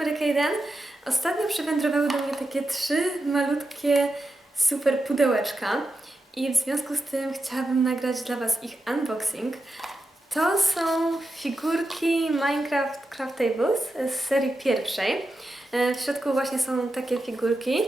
numer 1. Ostatnio przywędrowały do mnie takie trzy malutkie super pudełeczka i w związku z tym chciałabym nagrać dla Was ich unboxing. To są figurki Minecraft Craftables z serii pierwszej. E, W środku właśnie są takie figurki.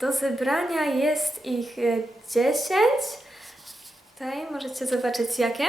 Do zebrania jest ich e, 10. Tutaj możecie zobaczyć jakie.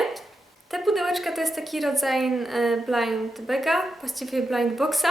Te pudełeczka to jest taki rodzaj e, blind baga, właściwie blind boxa,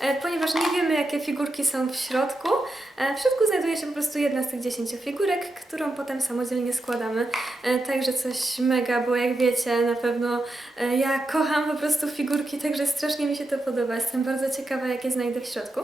e, ponieważ nie wiemy jakie figurki są w środku. E, W środku znajduje się po prostu jedna z tych 10 figurek, którą potem samodzielnie składamy. Także coś mega, bo jak wiecie na pewno ja kocham po prostu figurki, także strasznie mi się to podoba. Jestem bardzo ciekawa jakie znajdę w środku.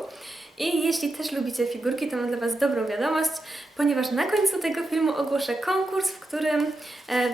I jeśli też lubicie figurki, to mam dla Was dobrą wiadomość, ponieważ na końcu tego filmu ogłoszę konkurs, w którym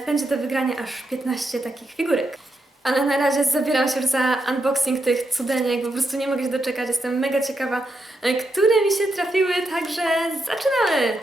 będzie do wygrania aż 15 takich figurek. Ale na razie zabieram się już za unboxing tych cudeniek, po prostu nie mogę się doczekać, jestem mega ciekawa, e, które mi się trafiły, także zaczynamy!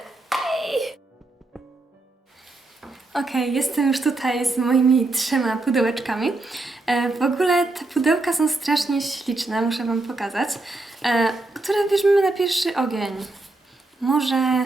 Okej, jestem już tutaj z moimi trzema pudełeczkami. E, w ogóle te pudełka są strasznie śliczne, muszę Wam pokazać. E, które weźmiemy na pierwszy ogień? Może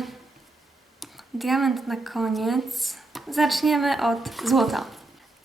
diament na koniec. Zaczniemy od złota.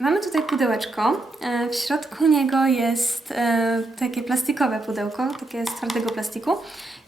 Mamy tutaj pudełeczko. E, W środku niego jest e, takie plastikowe pudełko, takie z twardego plastiku.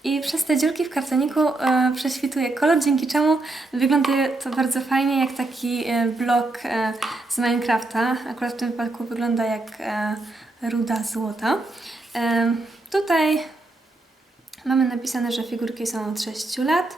I przez te dziurki w kartoniku e, prześwituje kolor, dzięki czemu wygląda to bardzo fajnie jak taki blok z Minecrafta. Akurat w tym wypadku wygląda jak ruda złota. Tutaj mamy napisane, że figurki są od 6 lat,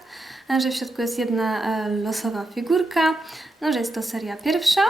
że w środku jest jedna losowa figurka, no, że jest to seria pierwsza.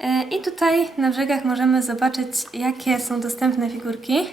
E, I tutaj na brzegach możemy zobaczyć, jakie są dostępne figurki.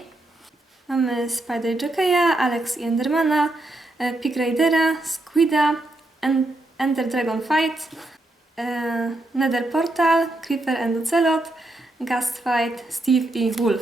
Mamy Spider Jockeya, Alex i Endermana, e, Pig Raidera, Squida, En- Ender Dragon Fight, e, Nether Portal, Creeper and Ocelot, Ghost Fight, Steve i Wolf.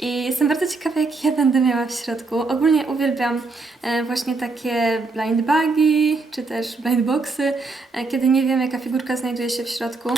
I jestem bardzo ciekawa, jaki ja będę miała w środku. Ogólnie uwielbiam e, właśnie takie blind bagi, czy też blind boxy, e, kiedy nie wiem, jaka figurka znajduje się w środku,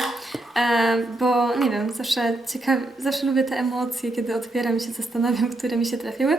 e, bo nie wiem, zawsze ciekawe, zawsze lubię te emocje, kiedy otwieram i się zastanawiam, które mi się trafiły.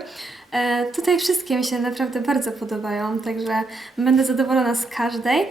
Tutaj wszystkie mi się naprawdę bardzo podobają, także będę zadowolona z każdej.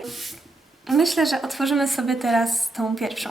Myślę, że otworzymy sobie teraz tą pierwszą.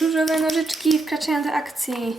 Różowe nożyczki wkraczają do akcji.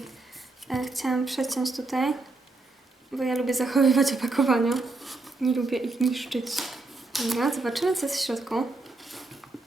E, Chciałam przeciąć tutaj, bo ja lubię zachowywać opakowania. Nie lubię ich niszczyć. Dobra, zobaczymy co jest w środku.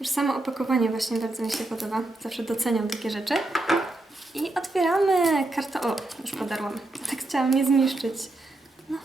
Już samo opakowanie właśnie bardzo mi się podoba. Zawsze doceniam takie rzeczy. I otwieramy karton. O, już podarłam. Tak chciałam nie zniszczyć. No.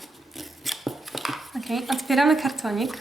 Okej, otwieramy kartonik.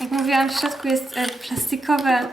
Jak mówiłam, w środku jest e, plastikowe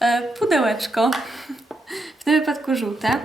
e, pudełeczko. W tym wypadku żółte.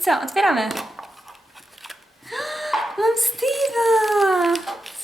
Co? Otwieramy. Mam Steve'a!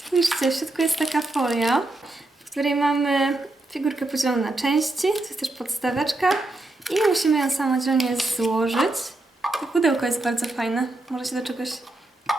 Spójrzcie, w środku jest taka folia, w której mamy figurkę podzieloną na części. To jest też podstaweczka. I musimy ją samodzielnie złożyć. To pudełko jest bardzo fajne. Może się do czegoś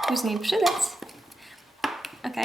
później przydać. Ok.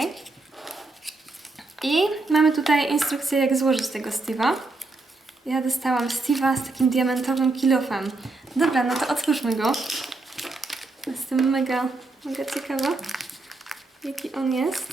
I mamy tutaj instrukcję, jak złożyć tego Steve'a. Ja dostałam Steve'a z takim diamentowym kilofem. Dobra, no to otwórzmy go. Jestem mega, mega ciekawa, jaki on jest.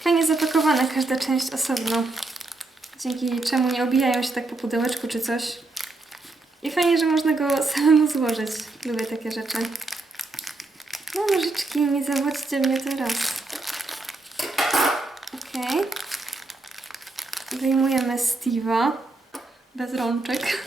Fajnie zapakowana każda część osobno, dzięki czemu nie obijają się tak po pudełeczku czy coś. I fajnie, że można go samemu złożyć. Lubię takie rzeczy. No nożyczki, nie zawodźcie mnie teraz. Okej. Wyjmujemy Steve'a bez rączek.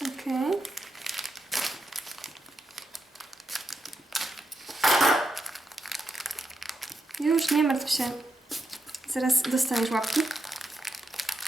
Okej. Już nie martw się. Zaraz dostaniesz łapki.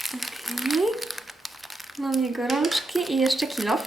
Okej. Mam jego rączki i jeszcze kilo.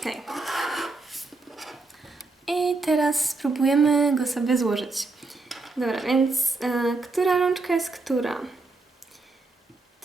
Okej. I teraz spróbujemy go sobie złożyć. Dobra, więc e, która rączka jest która?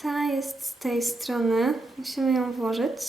Ta jest z tej strony. Musimy ją włożyć.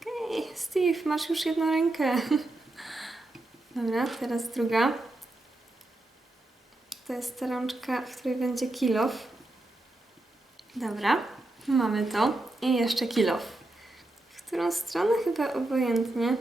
Okej, Steve, masz już jedną rękę. Dobra, teraz druga. To jest ta rączka, w której będzie kilof. Dobra, mamy to. I jeszcze kilof. W którą stronę chyba obojętnie.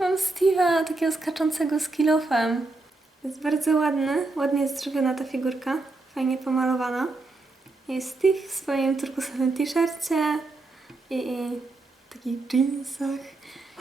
Mam Steve'a, takiego skaczącego z kilofem. Jest bardzo ładny, ładnie jest zrobiona ta figurka, fajnie pomalowana. Jest Steve w swoim turkusowym t-shircie i, i takich jeansach.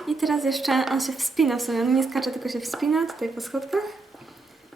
I teraz jeszcze on się wspina w sobie, on nie skacze, tylko się wspina tutaj po schodkach.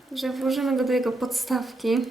Także włożymy go do jego podstawki.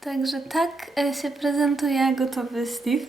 Także tak e, się prezentuje gotowy Steve.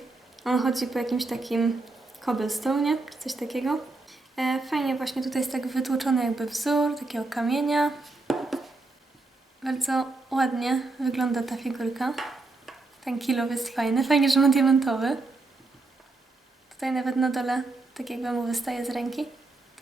On chodzi po jakimś takim cobblestone'ie, czy coś takiego. E, Fajnie właśnie tutaj jest tak wytłoczony jakby wzór takiego kamienia. Bardzo ładnie wygląda ta figurka. Ten kilow jest fajny. Fajnie, że ma diamentowy. Tutaj nawet na dole tak jakby mu wystaje z ręki.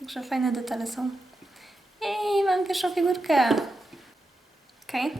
Także fajne detale są. I mam pierwszą figurkę. Okej.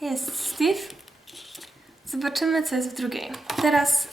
Jest Steve. Zobaczymy, co jest w drugiej. Teraz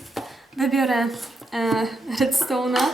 wybiorę e, redstone'a.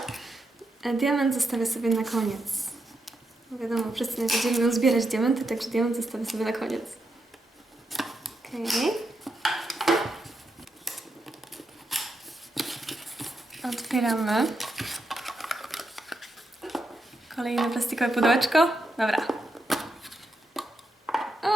E, diament zostawię sobie na koniec. No Wiadomo, wszyscy najbardziej lubią zbierać diamenty, także diament zostawię sobie na koniec. Okej. Otwieramy. Kolejne plastikowe pudełeczko. Dobra. O,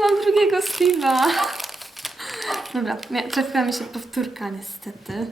mam drugiego Steve'a. Dobra, mia- trafiła mi się powtórka niestety.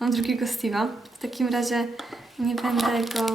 Mam drugiego Steve'a. W takim razie nie będę go,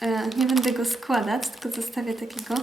e, nie będę go składać, tylko zostawię takiego,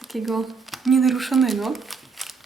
takiego nienaruszonego.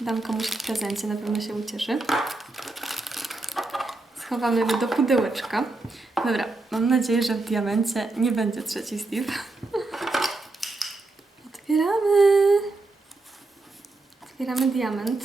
Dam komuś w prezencie, na pewno się ucieszy. Schowamy go do pudełeczka. Dobra, mam nadzieję, że w diamencie nie będzie trzeci Steve. Otwieramy. Otwieramy diament.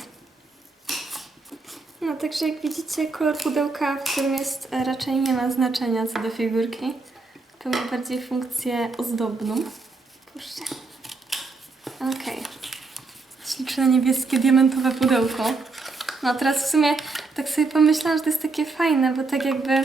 No, także jak widzicie, kolor pudełka, w którym jest, e, raczej nie ma znaczenia co do figurki. Pełni bardziej funkcję ozdobną. Proszę. Okej. Śliczne niebieskie diamentowe pudełko. No teraz w sumie tak sobie pomyślałam, że to jest takie fajne, bo tak jakby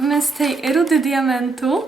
my z tej rudy diamentu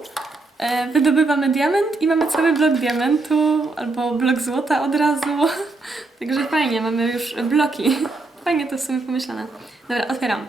e, wydobywamy diament i mamy cały blok diamentu albo blok złota od razu. Także fajnie, mamy już bloki. Fajnie to w sumie pomyślane. Dobra, otwieram.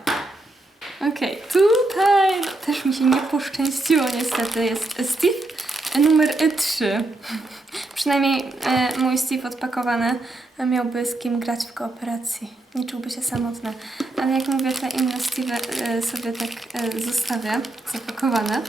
Okej, tutaj też mi się nie poszczęściło niestety. Jest Steve numer 3. Przynajmniej e, mój Steve odpakowany e, miałby z kim grać w kooperacji. Nie czułby się samotny. Ale jak mówię, te inne Steve e, sobie tak e, zostawię zapakowane.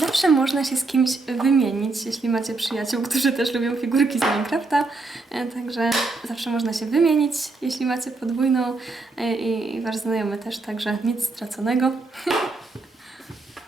Zawsze można się z kimś wymienić, jeśli macie przyjaciół, którzy też lubią figurki z Minecrafta. E, Także zawsze można się wymienić, jeśli macie podwójną e, i, i wasz znajomy też, także nic straconego.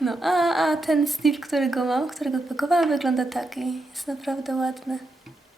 No, a, a ten Steve, którego mam, którego pakowałam, wygląda tak i jest naprawdę ładny.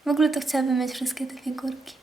W ogóle to chciałabym mieć wszystkie te figurki.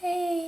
Hej!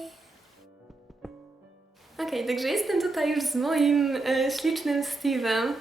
Okej, także jestem tutaj już z moim e, ślicznym Steve'em.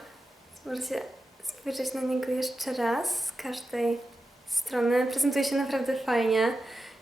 Możecie spojrzeć na niego jeszcze raz z każdej strony. Prezentuje się naprawdę fajnie.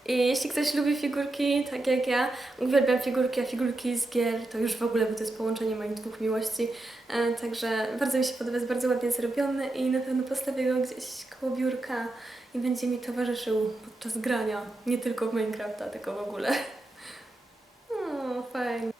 I jeśli ktoś lubi figurki, tak jak ja, uwielbiam figurki, a figurki z gier to już w ogóle, bo to jest połączenie moich dwóch miłości. E, także bardzo mi się podoba, jest bardzo ładnie zrobiony i na pewno postawię go gdzieś koło biurka i będzie mi towarzyszył podczas grania. Nie tylko w Minecrafta, tylko w ogóle. O, fajnie.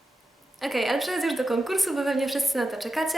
Okej, ale przechodzę już do konkursu, bo pewnie wszyscy na to czekacie.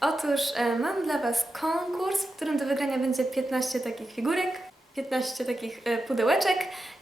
Otóż e, mam dla Was konkurs, w którym do wygrania będzie 15 takich figurek, 15 takich e, pudełeczek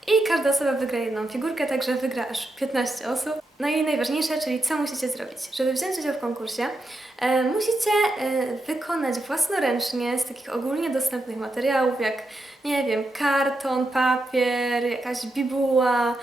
i każda osoba wygra jedną figurkę, także wygra aż 15 osób. No i najważniejsze, czyli co musicie zrobić? Żeby wziąć udział w konkursie, e, musicie e, wykonać własnoręcznie z takich ogólnie dostępnych materiałów, jak, nie wiem, karton, papier, jakaś bibuła,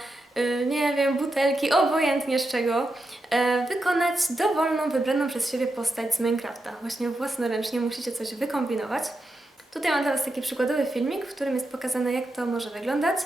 nie wiem, butelki, obojętnie z czego, e, wykonać dowolną, wybraną przez siebie postać z Minecrafta. Właśnie własnoręcznie musicie coś wykombinować. Tutaj mam dla Was taki przykładowy filmik, w którym jest pokazane, jak to może wyglądać.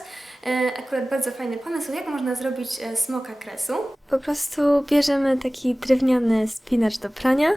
E, Akurat bardzo fajny pomysł, jak można zrobić smoka kresu. Po prostu bierzemy taki drewniany spinacz do prania,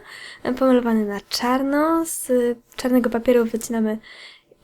pomalowany na czarno. Z czarnego papieru wycinamy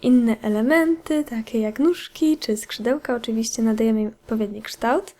inne elementy, takie jak nóżki czy skrzydełka. Oczywiście nadajemy im odpowiedni kształt.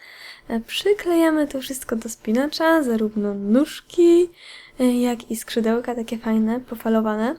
E, Przyklejamy to wszystko do spinacza, zarówno nóżki, e, jak i skrzydełka, takie fajne, pofalowane.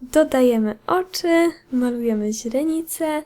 Dodajemy oczy, malujemy źrenice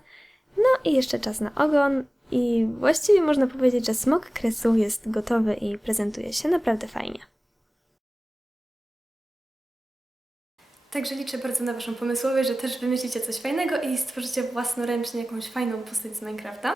No i jeszcze czas na ogon i właściwie można powiedzieć, że smok kresu jest gotowy i prezentuje się naprawdę fajnie. Także liczę bardzo na Waszą pomysłowość, że też wymyślicie coś fajnego i stworzycie własnoręcznie jakąś fajną postać z Minecrafta.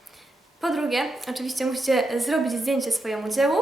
Po drugie, oczywiście musicie zrobić zdjęcie swojemu dziełu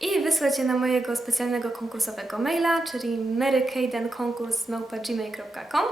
i wysłać je na mojego specjalnego konkursowego maila, czyli marykadenkonkurs.gmail.com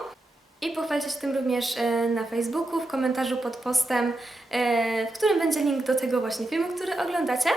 i pochwalcie się tym również e, na Facebooku, w komentarzu pod postem, e, w którym będzie link do tego właśnie filmu, który oglądacie.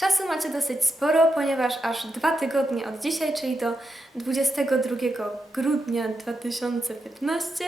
Czasu macie dosyć sporo, ponieważ aż dwa tygodnie od dzisiaj, czyli do 22 grudnia 2015.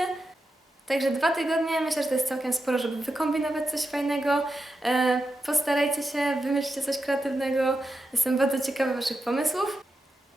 Także dwa tygodnie, myślę, że to jest całkiem sporo, żeby wykombinować coś fajnego. E, postarajcie się, wymyślcie coś kreatywnego. Jestem bardzo ciekawa Waszych pomysłów.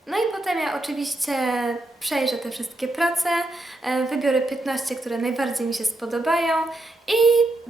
No i potem ja oczywiście przejrzę te wszystkie prace, e, wybiorę 15, które najbardziej mi się spodobają i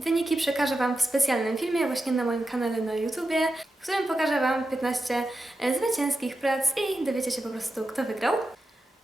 wyniki przekażę Wam w specjalnym filmie właśnie na moim kanale na YouTubie, w którym pokażę Wam 15 e, zwycięskich prac i dowiecie się po prostu, kto wygrał.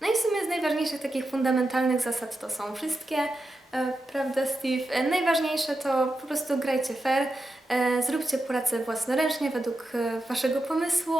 No i w sumie z najważniejszych takich fundamentalnych zasad to są wszystkie, e, prawda Steve? E, najważniejsze to po prostu grajcie fair, zróbcie pracę własnoręcznie według Waszego pomysłu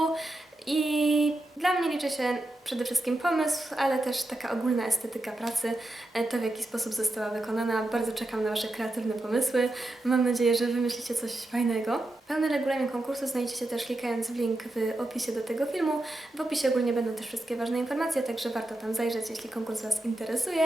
i dla mnie liczy się przede wszystkim pomysł, ale też taka ogólna estetyka pracy, e, to w jaki sposób została wykonana. Bardzo czekam na Wasze kreatywne pomysły. Mam nadzieję, że wymyślicie coś fajnego. Pełny regulamin konkursu znajdziecie też klikając w link w opisie do tego filmu. W opisie ogólnie będą też wszystkie ważne informacje, także warto tam zajrzeć, jeśli konkurs Was interesuje.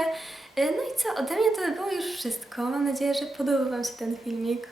E, No i co, ode mnie to by było już wszystko. Mam nadzieję, że podobał Wam się ten filmik.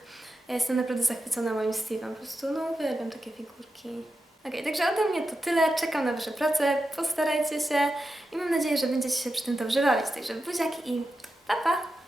Ja jestem naprawdę zachwycona moim Steve'em, po prostu no uwielbiam takie figurki. Okej, także ode mnie to tyle. Czekam na Wasze prace, postarajcie się i mam nadzieję, że będziecie się przy tym dobrze bawić. Także buziaki i pa pa!